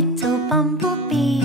little bumblebee.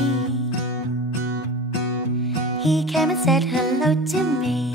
He came and said hello to me.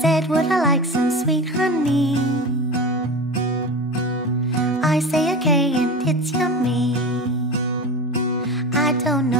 Said, Would I like some sweet honey? I say, Okay, and it's yummy. I don't know.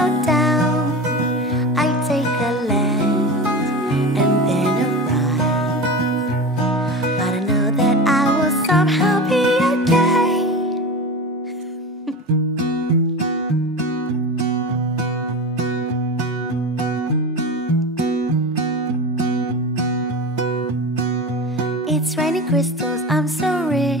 It's raining crystals, I'm so rich.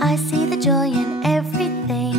I see the joy in everything.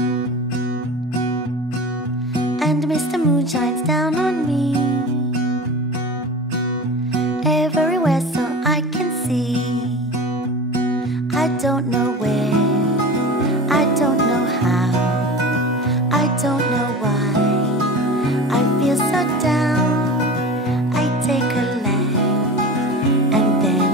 And Mr. Moon shines down on me.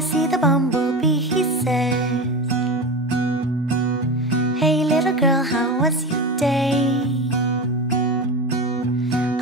I see the bumblebee, he says. Hey, little girl, how was your day?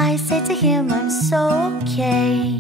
I say to him, I'm so okay.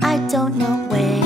I don't know where,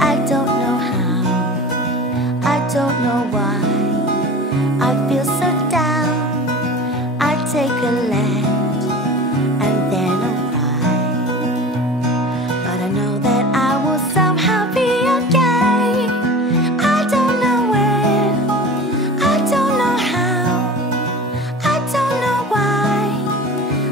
I don't know how, I don't know why. I feel so down. I take a